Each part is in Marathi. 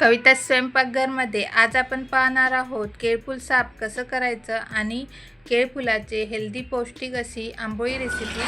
कविता स्वयंपाकघरमध्ये आज आपण पाहणार आहोत केळफूल साफ कसं करायचं आणि केळफुलाचे हेल्दी पौष्टिक अशी आंबोळी रेसिपी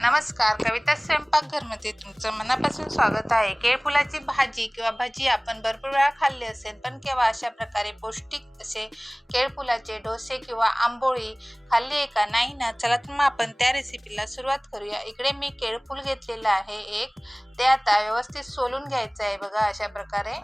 नमस्कार कविता स्वयंपाकघरमध्ये तुमचं मनापासून स्वागत आहे. केळफुलाची भाजी किंवा भाजी आपण भरपूर वेळा खाल्ली असेल पण केव्हा अशा प्रकारे पौष्टिक असे केळफुलाचे डोसे किंवा आंबोळी खाल्ली आहे का नाही ना चला तर मग आपण त्या रेसिपीला सुरुवात करूया. इकडे मी केळफूल घेतलेलं आहे एक. ते आता व्यवस्थित सोलून घ्यायचं आहे बघा अशा प्रकारे.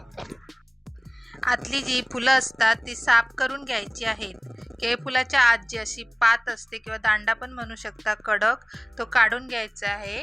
आतली जी फुलं असतात ती साफ करून घ्यायची आहेत. केळफुलाच्या आत जी अशी पात असते किंवा दांडा पण म्हणू शकता कडक तो काढून घ्यायचा आहे.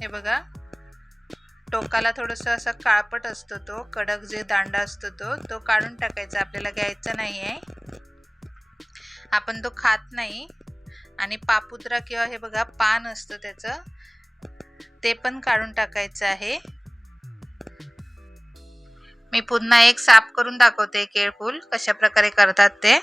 हे बघा. टोकाला थोडंसं असा काळपट असतो तो कडक जे दांडा असतो तो तो काढून टाकायचा आपल्याला घ्यायचा नाही आहे आपण तो खात नाही. आणि पापुद्रा किंवा हे बघा पान असतं त्याचं ते पण काढून टाकायचं आहे. मी पुन्हा एक साफ करून दाखवते केळफूल कशा प्रकारे करतात ते.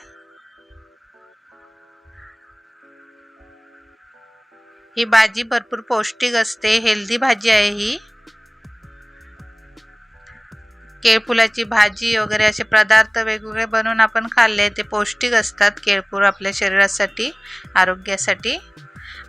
ही भाजी भरपूर पौष्टिक असते हेल्दी भाजी आहे ही. केळफुलाची भाजी वगैरे असे पदार्थ वेगवेगळे बनवून आपण खाल्ले ते पौष्टिक असतात केळफूल आपल्या शरीरासाठी आरोग्यासाठी.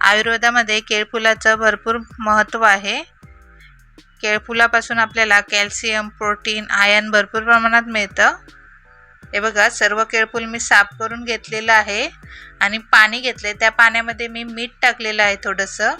आयुर्वेदामध्ये केळफुलाचं भरपूर महत्त्व आहे. केळफुलापासून आपल्याला कॅल्शियम प्रोटीन आयन भरपूर प्रमाणात मिळतं. हे बघा सर्व केळफूल मी साफ करून घेतलेलं आहे. आणि पाणी घेतले त्या पाण्यामध्ये मी मीठ टाकलेलं आहे थोडंसं.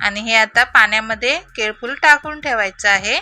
आणि हे आता पाण्यामध्ये केळफूल टाकून ठेवायचं आहे.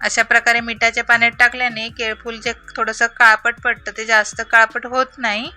अशा प्रकारे मिठाच्या पाण्यात टाकल्याने केळफूल जे थोडंसं काळपट पडतं ते जास्त काळपट होत नाही.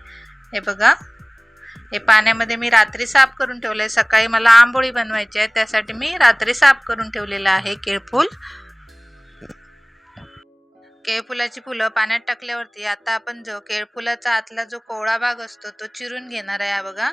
हे बघा. हे पाण्यामध्ये मी रात्री साफ करून ठेवलं आहे सकाळी मला आंबोळी बनवायची आहे त्यासाठी मी रात्री साफ करून ठेवलेलं आहे केळफूल. केळफुलाची फुलं पाण्यात टाकल्यावरती आता आपण जो केळफुलाचा आतला जो कोवळा भाग असतो तो चिरून घेणार आहे बघा.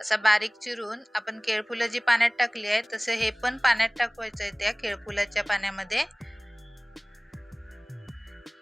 असा बारीक चिरून आपण केळफुलं जी पाण्यात टाकली आहे तसं हे पण पाण्यात टाकवायचं आहे त्या केळफुलाच्या पाण्यामध्ये.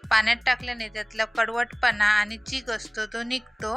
पाण्यात टाकल्याने त्यातला कडवटपणा आणि चीक असतो तो निघतो.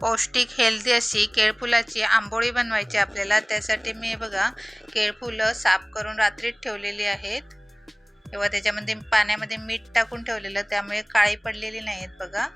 पौष्टिक हेल्दी अशी केळफुलाची आंबोळी बनवायची आपल्याला. त्यासाठी मी बघा केळफुलं साफ करून रात्रीत ठेवलेली आहेत. किंवा त्याच्यामध्ये पाण्यामध्ये मीठ टाकून ठेवलेलं त्यामुळे काळी पडलेली नाहीत बघा.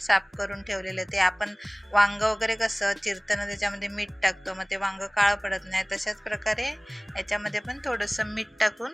साफ करून ठेवलेलं. ते आपण वांग वगैरे कसं चिरताना त्याच्यामध्ये मीठ टाकतो मग ते वांग काळं पडत नाही. तशाच प्रकारे याच्यामध्ये पण थोडंसं मीठ टाकून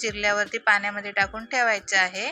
चिरल्यावरती पाण्यामध्ये टाकून ठेवायचं आहे.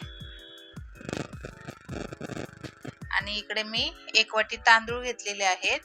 आणि इकडे मी एक वाटी तांदूळ घेतलेले आहेत.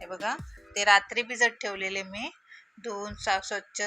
हे बघा ते रात्री भिजत ठेवलेले मी धुवून साफ स्वच्छ.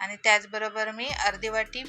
आणि त्याचबरोबर मी अर्धी वाटी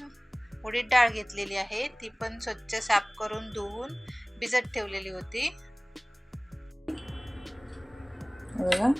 उडीद डाळ घेतलेली आहे ती पण स्वच्छ साफ करून धुवून भिजत ठेवलेली होती. बघा.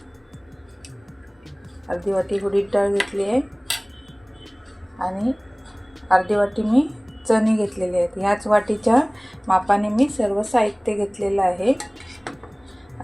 अर्धी वाटी उडीद डाळ घेतली आहे. आणि अर्धी वाटी मी चणे घेतलेले आहेत. ह्याच वाटीच्या मापाने मी सर्व साहित्य घेतलेलं आहे.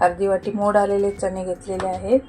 अर्धी वाटी मोड आलेले चणे घेतलेले आहेत.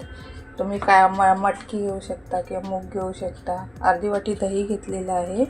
तुम्ही काय म मटकी घेऊ शकता किंवा मूग घेऊ शकता. अर्धी वाटी दही घेतलेलं आहे.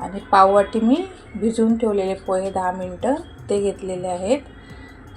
आणि पाववाटी मी भिजवून ठेवलेले पोहे दहा मिनटं ते घेतलेले आहेत.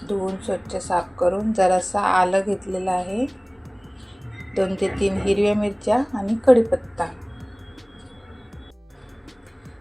धुवून स्वच्छ साफ करून जरासा आलं घेतलेलं आहे. दोन ते तीन हिरव्या मिरच्या आणि कढीपत्ता.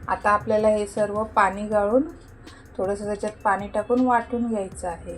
आता आपल्याला हे सर्व पाणी गाळून थोडंसं त्याच्यात पाणी टाकून वाटून घ्यायचं आहे.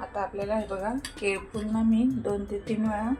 आता आपल्याला हे बघा केळफूलनं मी दोन ते तीन वेळा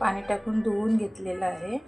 पाणी टाकून धुवून घेतलेलं आहे.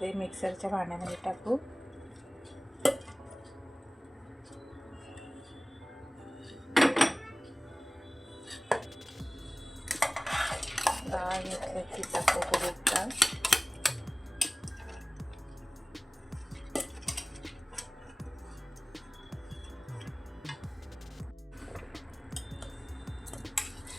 ते मिक्सरच्या भांड्यामध्ये टाकू.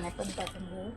चणे पण टाकून घेऊ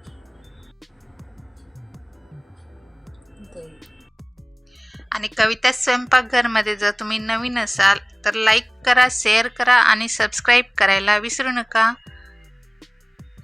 आणि कविता स्वयंपाकघरमध्ये जर तुम्ही नवीन असाल तर लाईक करा शेअर करा आणि सबस्क्राईब करायला विसरू नका.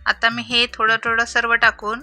आता मी हे थोडं थोडं सर्व टाकून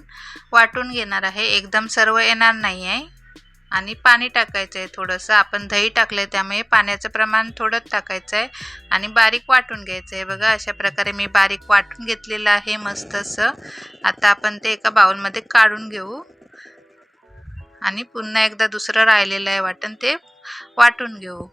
वाटून घेणार आहे. एकदम सर्व येणार नाही आहे आणि पाणी टाकायचं आहे थोडंसं. आपण दही टाकलं आहे त्यामुळे पाण्याचं प्रमाण थोडंच टाकायचं आहे आणि बारीक वाटून घ्यायचं आहे बघा अशा प्रकारे मी बारीक वाटून घेतलेलं आहे मस्त असं आता आपण ते एका बाउलमध्ये काढून घेऊ. आणि पुन्हा एकदा दुसरं राहिलेलं आहे वाटण ते वाटून घेऊ.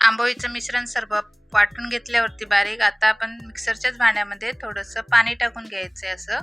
आंबोळीचं मिश्रण सर्व वाटून घेतल्यावरती बारीक आता आपण मिक्सरच्याच भांड्यामध्ये थोडंसं पाणी टाकून घ्यायचं आहे असं.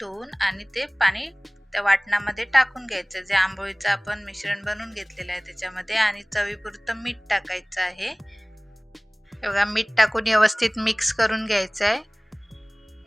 धुवून आणि ते पाणी त्या वाटणामध्ये टाकून घ्यायचं. जे आंबोळीचं आपण मिश्रण बनवून घेतलेलं आहे त्याच्यामध्ये आणि चवीपुरतं मीठ टाकायचं आहे. बघा मीठ टाकून व्यवस्थित मिक्स करून घ्यायचं आहे.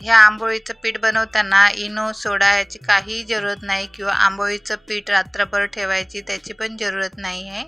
ह्या आंबोळीचं पीठ बनवताना इनो सोडा याची काहीही जरूरत नाही किंवा आंबोळीचं पीठ रात्रभर ठेवायची त्याची पण जरूरत नाही आहे.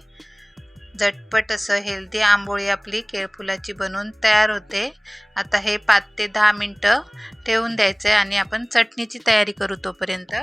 झटपट असं हेल्दी आंबोळी आपली केळफुलाची बनवून तयार होते. आता हे पाच ते दहा मिनटं ठेवून द्यायचं आहे आणि आपण चटणीची तयारी करू तोपर्यंत.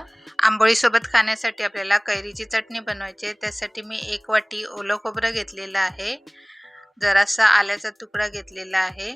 आंबोळीसोबत खाण्यासाठी आपल्याला कैरीची चटणी बनवायची आहे. त्यासाठी मी एक वाटी ओलं खोबरं घेतलेलं आहे. जरासा आल्याचा तुकडा घेतलेला आहे.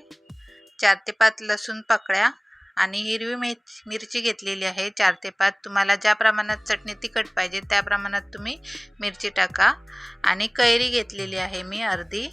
चार ते पाच लसूण पकड्या आणि हिरवी मिर मिरची घेतलेली आहे. चार ते पाच. तुम्हाला ज्या प्रमाणात चटणी तिखट पाहिजे त्या प्रमाणात तुम्ही मिरची टाका. आणि कैरी घेतलेली आहे मी अर्धी.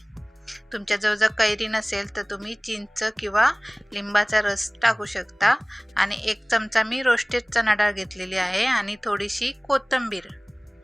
तुमच्याजवळ जर कैरी नसेल तर तुम्ही चिंच किंवा लिंबाचा रस टाकू शकता. आणि एक चमचा मी रोस्टेड चणा डाळ घेतलेली आहे. आणि थोडीशी कोथिंबीर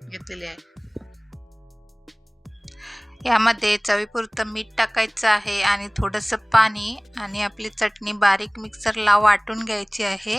घेतलेली आहे. यामध्ये चवीपुरतं मीठ टाकायचं आहे आणि थोडंसं पाणी आणि आपली चटणी बारीक मिक्सरला वाटून घ्यायची आहे.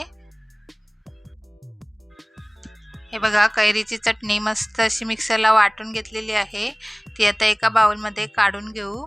हे बघा कैरीची चटणी मस्त अशी मिक्सरला वाटून घेतलेली आहे. ती आता एका बाउलमध्ये काढून घेऊ.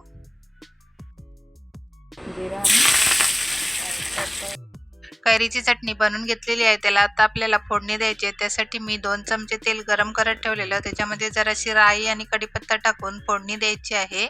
कैरीची चटणी बनवून घेतलेली आहे. त्याला आता आपल्याला फोडणी द्यायची आहे. त्यासाठी मी दोन चमचे तेल गरम करत ठेवलेलं त्याच्यामध्ये जराशी राई आणि कढीपत्ता टाकून फोडणी द्यायची आहे.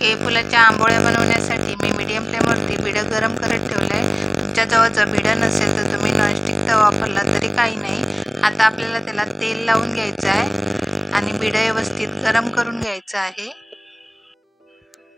केळफुलाच्या आंबोळ्या बनवण्यासाठी मी मीडियम फ्लेमवरती बिडं गरम करत ठेवलं आहे तुमच्याजवळ जर बिडं नसेल तर तुम्ही नॉनस्टिक वापरला तरी काही नाही. आता आपल्याला त्याला तेल लावून घ्यायचं आहे. आणि बिडं व्यवस्थित गरम करून घ्यायचं आहे.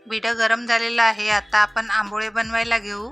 बिडं गरम झालेलं आहे. आता आपण आंबोळे बनवायला घेऊ.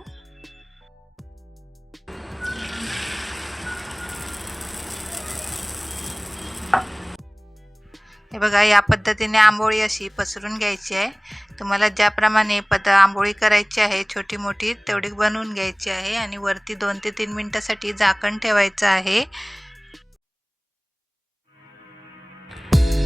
हे बघा या पद्धतीने आंबोळी अशी पसरून घ्यायची आहे. तुम्हाला ज्याप्रमाणे पद आंबोळी करायची आहे छोटी मोठी तेवढी बनवून घ्यायची आहे. आणि वरती दोन ते तीन मिनटासाठी झाकण ठेवायचं आहे.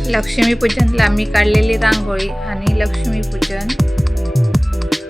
लक्ष्मीपूजनला मी काढलेली रांगोळी आणि लक्ष्मीपूजन.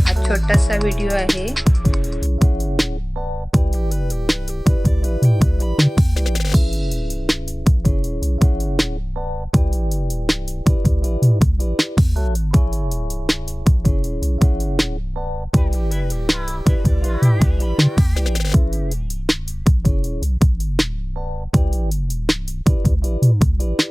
हा छोटासा व्हिडिओ आहे.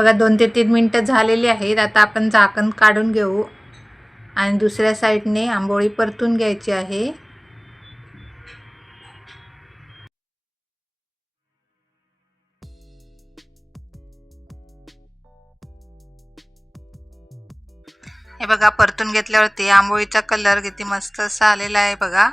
बघा दोन ते तीन मिनटं झालेली आहेत. आता आपण झाकण काढून घेऊ. आणि दुसऱ्या साईडने आंबोळी परतून घ्यायची आहे. हे बघा परतून घेतल्यावरती आंबोळीचा कलर किती मस्त असा आलेला आहे बघा.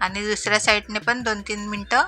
आणि दुसऱ्या साईडने पण दोन तीन मिनटं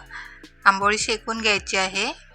आंबोळी शेकून घ्यायची आहे.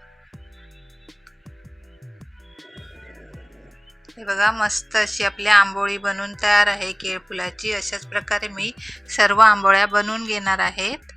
हे बघा मस्त अशी आपली आंबोळी बनवून तयार आहे केळफुलाची अशाच प्रकारे मी सर्व आंबोळ्या बनवून घेणार आहेत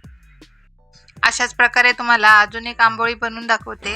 अशाच प्रकारे तुम्हाला अजून एक आंबोळी बनवून दाखवते.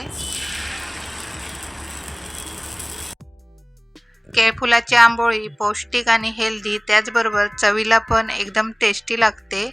केळफुलाची आंबोळी पौष्टिक आणि हेल्दी त्याचबरोबर चवीला पण एकदम टेस्टी लागते.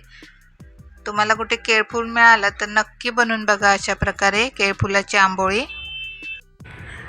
तुम्हाला कुठे केळफूल मिळालं तर नक्की बनवून बघा अशा प्रकारे केळफुलाची आंबोळी.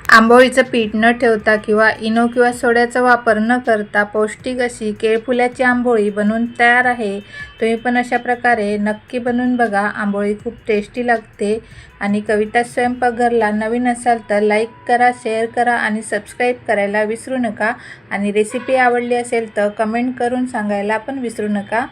आंबोळीचं पीठ न ठेवता किंवा इनो किंवा सोड्याचा वापर न करता पौष्टिक अशी केळफुल्याची आंबोळी बनवून तयार आहे. तुम्ही पण अशा प्रकारे नक्की बनवून बघा. आंबोळी खूप टेस्टी लागते आणि कविता स्वयंपाकघरला नवीन असाल तर लाईक करा शेअर करा आणि सबस्क्राईब करायला विसरू नका. आणि रेसिपी आवडली असेल तर कमेंट करून सांगायला पण विसरू नका.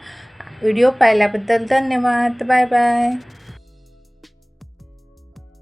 व्हिडिओ पाहिल्याबद्दल धन्यवाद. Bye bye.